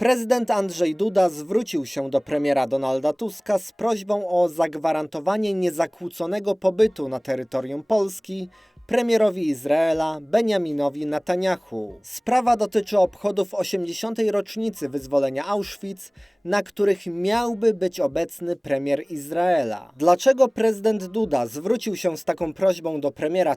Prezydent Andrzej Duda zwrócił się do premiera Donalda Tuska z prośbą o zagwarantowanie niezakłóconego pobytu na terytorium Polski premierowi Izraela Benjaminowi Netanyahu. Sprawa dotyczy obchodów 80. rocznicy wyzwolenia Auschwitz, na których miałby być obecny premier Izraela. Dlaczego prezydent Duda zwrócił się z taką prośbą do premiera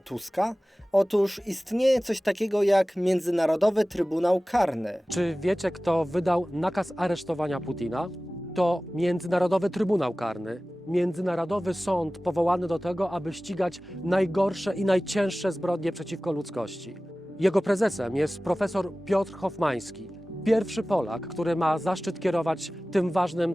Tuska? Otóż istnieje coś takiego jak Międzynarodowy Trybunał Karny. Czy wiecie, kto wydał nakaz aresztowania Putina? To Międzynarodowy Trybunał Karny. Międzynarodowy sąd powołany do tego, aby ścigać najgorsze i najcięższe zbrodnie przeciwko ludzkości. Jego prezesem jest profesor Piotr Hofmański, pierwszy Polak, który ma zaszczyt kierować tym ważnym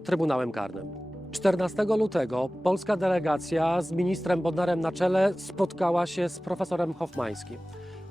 Trybunałem Karnym. 14 lutego polska delegacja z ministrem Bodnarem na czele spotkała się z profesorem Hofmańskim.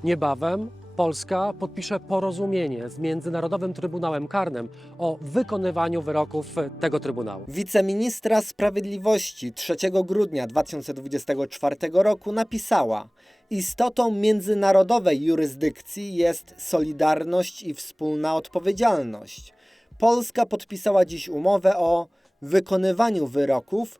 Niebawem Polska podpisze porozumienie z Międzynarodowym Trybunałem Karnym o wykonywaniu wyroków tego Trybunału. Wiceministra Sprawiedliwości 3 grudnia 2024 roku napisała: Istotą międzynarodowej jurysdykcji jest solidarność i wspólna odpowiedzialność. Polska podpisała dziś umowę o wykonywaniu wyroków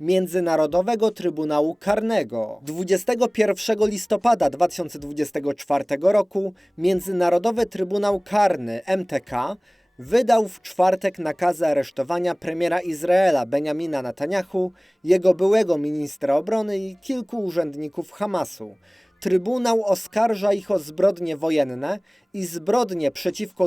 Międzynarodowego Trybunału Karnego. 21 listopada 2024 roku Międzynarodowy Trybunał Karny MTK wydał w czwartek nakazy aresztowania premiera Izraela Benjamina Netanyahu, jego byłego ministra obrony i kilku urzędników Hamasu. Trybunał oskarża ich o zbrodnie wojenne i zbrodnie przeciwko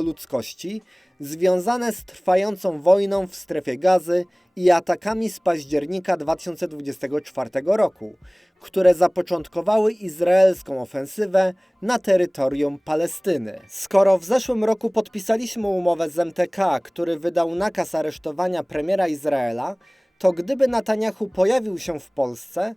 ludzkości związane z trwającą wojną w strefie gazy i atakami z października 2024 roku, które zapoczątkowały izraelską ofensywę na terytorium Palestyny. Skoro w zeszłym roku podpisaliśmy umowę z MTK, który wydał nakaz aresztowania premiera Izraela, to gdyby Netanyahu pojawił się w Polsce,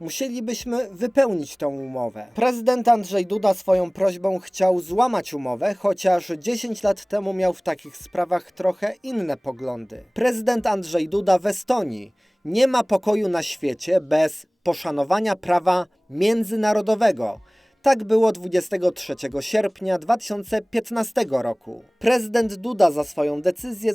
musielibyśmy wypełnić tę umowę. Prezydent Andrzej Duda swoją prośbą chciał złamać umowę, chociaż 10 lat temu miał w takich sprawach trochę inne poglądy. Prezydent Andrzej Duda w Estonii nie ma pokoju na świecie bez poszanowania prawa międzynarodowego. Tak było 23 sierpnia 2015 roku. Prezydent Duda za swoją decyzję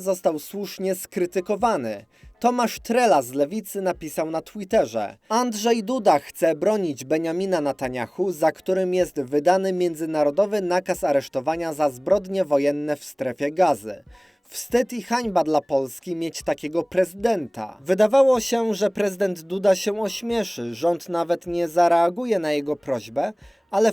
został słusznie skrytykowany. Tomasz Trela z Lewicy napisał na Twitterze: Andrzej Duda chce bronić Benjamina Netanyahu, za którym jest wydany międzynarodowy nakaz aresztowania za zbrodnie wojenne w strefie gazy. Wstyd i hańba dla Polski mieć takiego prezydenta. Wydawało się, że prezydent Duda się ośmieszy, rząd nawet nie zareaguje na jego prośbę, ale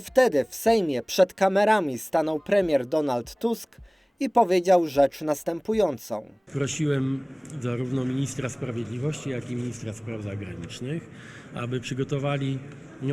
wtedy w Sejmie przed kamerami stanął premier Donald Tusk i powiedział rzecz następującą. Prosiłem zarówno ministra sprawiedliwości, jak i ministra spraw zagranicznych, aby przygotowali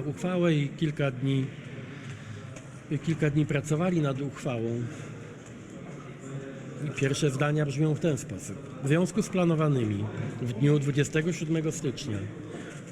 uchwałę i kilka dni, kilka dni pracowali nad uchwałą. Pierwsze zdania brzmią w ten sposób. W związku z planowanymi w dniu 27 stycznia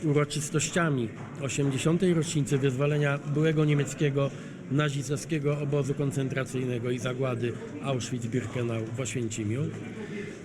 uroczystościami 80. rocznicy wyzwolenia byłego niemieckiego nazistowskiego obozu koncentracyjnego i zagłady Auschwitz-Birkenau w Oświęcimiu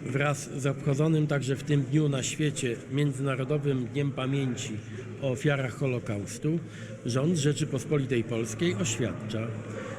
wraz z obchodzonym także w tym dniu na świecie Międzynarodowym Dniem Pamięci o ofiarach Holokaustu rząd Rzeczypospolitej Polskiej oświadcza,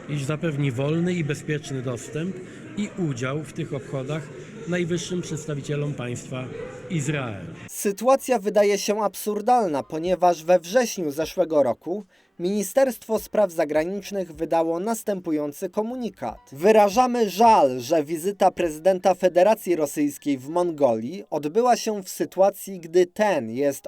iż zapewni wolny i bezpieczny dostęp i udział w tych obchodach najwyższym przedstawicielom państwa Izrael. Sytuacja wydaje się absurdalna, ponieważ we wrześniu zeszłego roku Ministerstwo Spraw Zagranicznych wydało następujący komunikat. Wyrażamy żal, że wizyta prezydenta Federacji Rosyjskiej w Mongolii odbyła się w sytuacji, gdy ten jest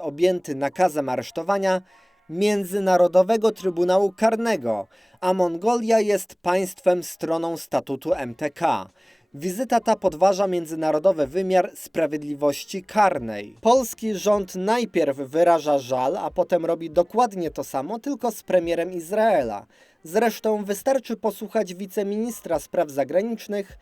objęty nakazem aresztowania Międzynarodowego Trybunału Karnego, a Mongolia jest państwem stroną statutu MTK. Wizyta ta podważa międzynarodowy wymiar sprawiedliwości karnej. Polski rząd najpierw wyraża żal, a potem robi dokładnie to samo, tylko z premierem Izraela. Zresztą wystarczy posłuchać wiceministra spraw zagranicznych,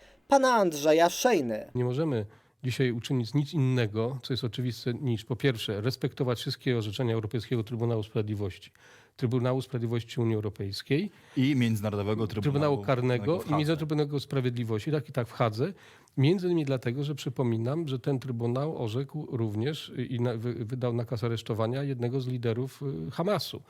pana Andrzeja Szejny. Nie możemy dzisiaj uczynić nic innego, co jest oczywiste, niż po pierwsze respektować wszystkie orzeczenia Europejskiego Trybunału Sprawiedliwości, Trybunału Sprawiedliwości Unii Europejskiej, I Międzynarodowego Trybunału, Trybunału Karnego i. Międzynarodowego Trybunału Sprawiedliwości, tak i tak w Hadze. Między innymi dlatego, że przypominam, że ten Trybunał orzekł również i na, wy, wydał nakaz aresztowania jednego z liderów y, Hamasu.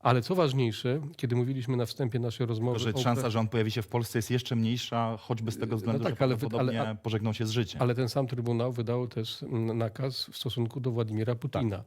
Ale co ważniejsze, kiedy mówiliśmy na wstępie naszej rozmowy... że szansa, że on pojawi się w Polsce jest jeszcze mniejsza, choćby z tego względu, tak, że ale prawdopodobnie ale- pożegnał się z życiem. Ale ten sam Trybunał wydał też mm, nakaz w stosunku do Władimira Putina.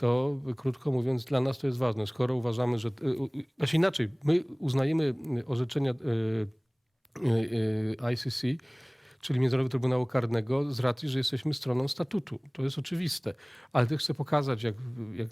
To krótko mówiąc, dla nas to jest ważne. Skoro uważamy, że. y, y, Znaczy inaczej, my uznajemy y, orzeczenia ICC, czyli Międzynarodowego Trybunału Karnego, z racji, że jesteśmy stroną statutu. To jest oczywiste. Ale też chcę pokazać jak, jak,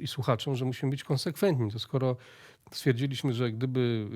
i słuchaczom, że musimy być konsekwentni. To skoro stwierdziliśmy, że gdyby.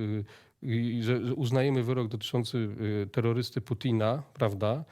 że, uznajemy wyrok dotyczący terrorysty Putina, prawda?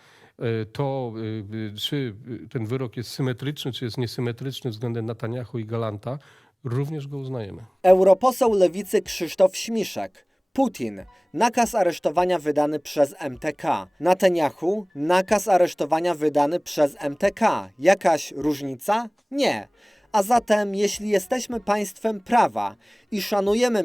Y, To y, y, czy ten wyrok jest symetryczny, czy jest niesymetryczny względem Netanyahu i Galanta, również go uznajemy. Europoseł lewicy Krzysztof Śmiszek. Putin. Nakaz aresztowania wydany przez MTK. Netanyahu. Nakaz aresztowania wydany przez MTK. Jakaś różnica? Nie. A zatem, jeśli jesteśmy państwem prawa i szanujemy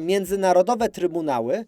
międzynarodowe trybunały,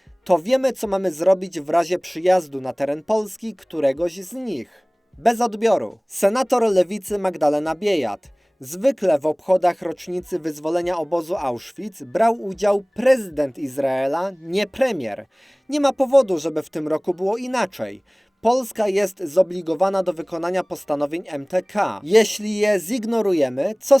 to wiemy, co mamy zrobić w razie przyjazdu na teren Polski któregoś z nich. Bez odbioru. Senator lewicy Magdalena Biejat. Zwykle w obchodach rocznicy wyzwolenia obozu Auschwitz brał udział prezydent Izraela, nie premier. Nie ma powodu, żeby w tym roku było inaczej. Polska jest zobligowana do wykonania postanowień MTK. Jeśli je zignorujemy, co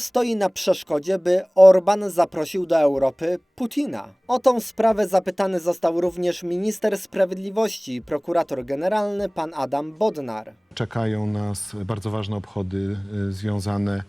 stoi na przeszkodzie, by Orban zaprosił do Europy Putina? O tą sprawę zapytany został również minister sprawiedliwości prokurator generalny pan Adam Bodnar. Czekają nas bardzo ważne obchody y, związane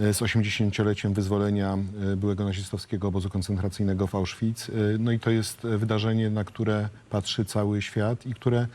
y, z 80-leciem wyzwolenia y, byłego nazistowskiego obozu koncentracyjnego w Auschwitz. No i to jest wydarzenie, na które patrzy cały świat i które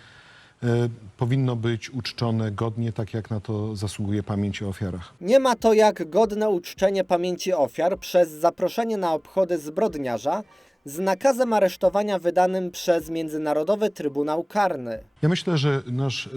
powinno być uczczone godnie, tak jak na to zasługuje pamięć o ofiarach. Nie ma to jak godne uczczenie pamięci ofiar przez zaproszenie na obchody zbrodniarza z nakazem aresztowania wydanym przez Międzynarodowy Trybunał Karny. Ja myślę, że nasz y,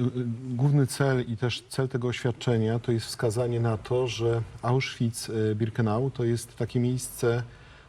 główny cel i też cel tego oświadczenia to jest wskazanie na to, że Auschwitz-Birkenau to jest takie miejsce,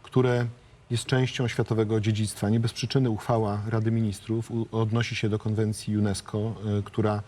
które jest częścią światowego dziedzictwa. Nie bez przyczyny uchwała Rady Ministrów odnosi się do konwencji UNESCO, y, która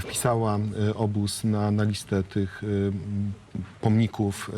wpisała y, obóz na, na listę tych m, pomników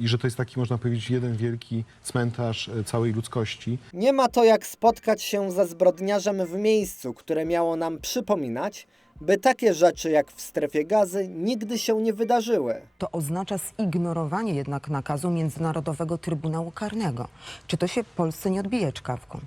i że to jest taki, można powiedzieć, jeden wielki cmentarz całej ludzkości. Nie ma to jak spotkać się ze zbrodniarzem w miejscu, które miało nam przypominać, by takie rzeczy jak w strefie gazy nigdy się nie wydarzyły. To oznacza zignorowanie jednak nakazu Międzynarodowego Trybunału Karnego. Czy to się Polsce nie odbije czkawką?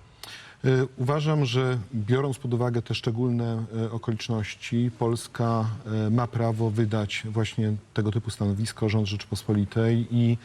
Y, Uważam, że biorąc pod uwagę te szczególne y, okoliczności, Polska y, ma prawo wydać właśnie tego typu stanowisko, rząd Rzeczypospolitej i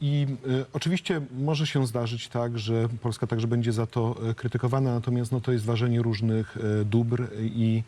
i y, oczywiście może się zdarzyć tak, że Polska także będzie za to y, krytykowana, natomiast no, to jest ważenie różnych dóbr i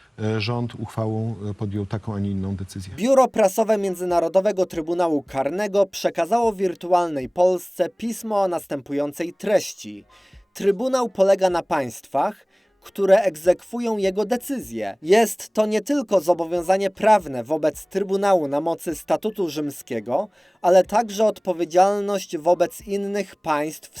rząd uchwałą podjął taką, a nie inną decyzję. Biuro Prasowe Międzynarodowego Trybunału Karnego przekazało wirtualnej Polsce pismo o następującej treści. Trybunał polega na państwach, które egzekwują jego decyzje. Jest to nie tylko zobowiązanie prawne wobec Trybunału na mocy Statutu Rzymskiego, ale także odpowiedzialność wobec innych państw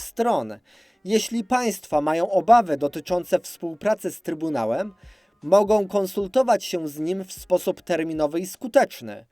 stron. Jeśli państwa mają obawy dotyczące współpracy z Trybunałem, mogą konsultować się z nim w sposób terminowy i skuteczny.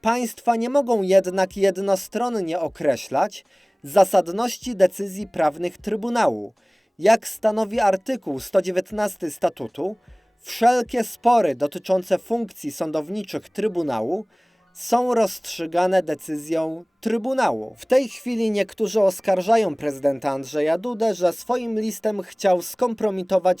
Państwa nie mogą jednak jednostronnie określać zasadności decyzji prawnych Trybunału. Jak stanowi artykuł 119 statutu, wszelkie spory dotyczące funkcji sądowniczych Trybunału są rozstrzygane decyzją Trybunału. W tej chwili niektórzy oskarżają prezydenta Andrzeja Dudę, że swoim listem chciał skompromitować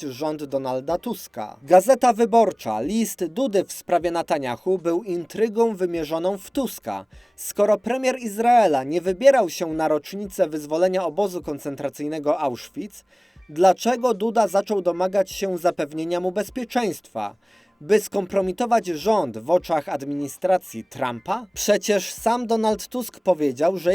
rząd Donalda Tuska. Gazeta Wyborcza, list Dudy w sprawie Netanyahu był intrygą wymierzoną w Tuska. Skoro premier Izraela nie wybierał się na rocznicę wyzwolenia obozu koncentracyjnego Auschwitz, dlaczego Duda zaczął domagać się zapewnienia mu bezpieczeństwa? by skompromitować rząd w oczach administracji Trumpa? Przecież sam Donald Tusk powiedział, że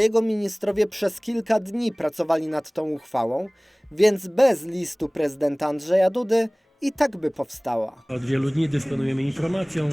jego ministrowie przez kilka dni pracowali nad tą uchwałą, więc bez listu prezydenta Andrzeja Dudy i tak by powstała. Od wielu dni dysponujemy informacją y,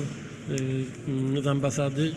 y, z ambasady,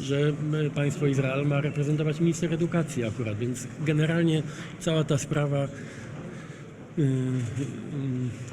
że y, państwo Izrael ma reprezentować minister edukacji akurat, więc generalnie cała ta sprawa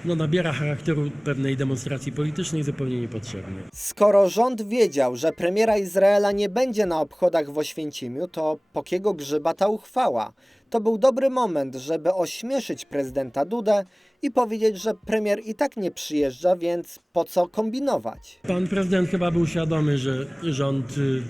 no, nabiera charakteru pewnej demonstracji politycznej zupełnie niepotrzebnie. Skoro rząd wiedział, że premiera Izraela nie będzie na obchodach w Oświęcimiu, to po kiego grzyba ta uchwała? To był dobry moment, żeby ośmieszyć prezydenta Dudę i powiedzieć, że premier i tak nie przyjeżdża, więc po co kombinować? Pan prezydent chyba był świadomy, że rząd y,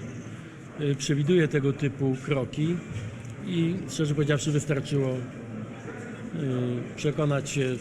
y, przewiduje tego typu kroki i szczerze powiedziawszy wystarczyło y, przekonać się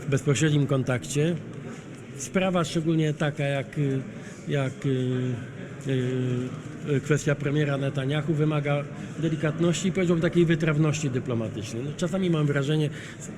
w bezpośrednim kontakcie. Sprawa szczególnie taka jak, y, jak y, y, y, kwestia premiera Netanyahu wymaga delikatności i powiedziałbym takiej wytrawności dyplomatycznej. No, czasami mam wrażenie,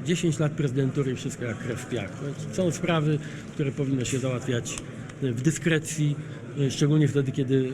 10 lat prezydentury i wszystko jak krew w piach. No, Są sprawy, które powinno się załatwiać w dyskrecji, y, szczególnie wtedy, kiedy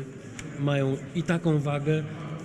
mają i taką wagę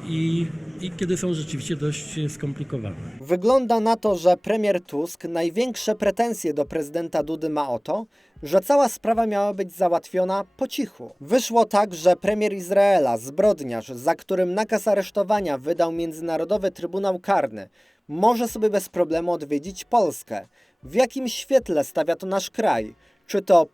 i, i kiedy są rzeczywiście dość skomplikowane. Wygląda na to, że premier Tusk największe pretensje do prezydenta Dudy ma o to, że cała sprawa miała być załatwiona po cichu. Wyszło tak, że premier Izraela, zbrodniarz, za którym nakaz aresztowania wydał Międzynarodowy Trybunał Karny, może sobie bez problemu odwiedzić Polskę. W jakim świetle stawia to nasz kraj? Czy to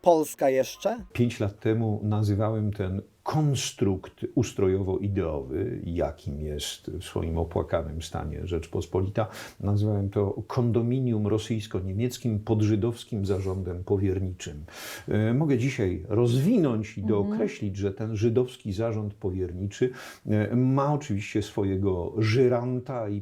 Polska jeszcze? Pięć lat temu nazywałem ten konstrukt ustrojowo-ideowy, jakim jest w swoim opłakanym stanie Rzeczpospolita, nazywałem to kondominium rosyjsko-niemieckim pod żydowskim zarządem powierniczym. E, Mogę dzisiaj rozwinąć i dookreślić, że ten żydowski zarząd powierniczy e, ma oczywiście swojego żyranta i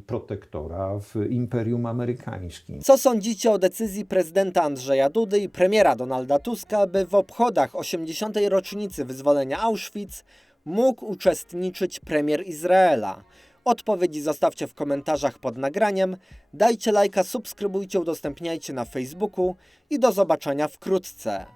protektora w Imperium Amerykańskim. Co sądzicie o decyzji prezydenta Andrzeja Dudy i premiera Donalda Tuska, by w obchodach 80. rocznicy wyzwolenia Auschwitz mógł uczestniczyć premier Izraela? Odpowiedzi zostawcie w komentarzach pod nagraniem, dajcie lajka, subskrybujcie, udostępniajcie na Facebooku i do zobaczenia wkrótce.